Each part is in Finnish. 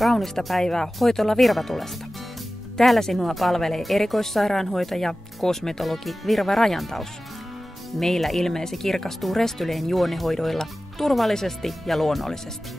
kaunista päivää hoitolla virvatulesta. Täällä sinua palvelee erikoissairaanhoitaja, kosmetologi Virva Rajantaus. Meillä ilmeesi kirkastuu Restyleen juonehoidoilla turvallisesti ja luonnollisesti.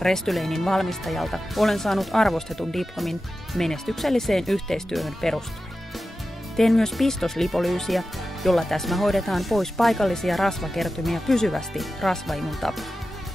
Restyleinin valmistajalta olen saanut arvostetun diplomin menestykselliseen yhteistyöhön perustuen. Teen myös pistoslipolyysiä, jolla täsmähoidetaan pois paikallisia rasvakertymiä pysyvästi rasvaimun tavoin.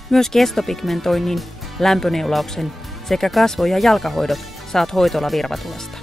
Myös kestopigmentoinnin, lämpöneulauksen sekä kasvo- ja jalkahoidot saat hoitola virvatulesta.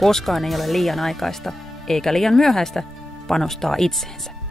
Koskaan ei ole liian aikaista eikä liian myöhäistä panostaa itseensä.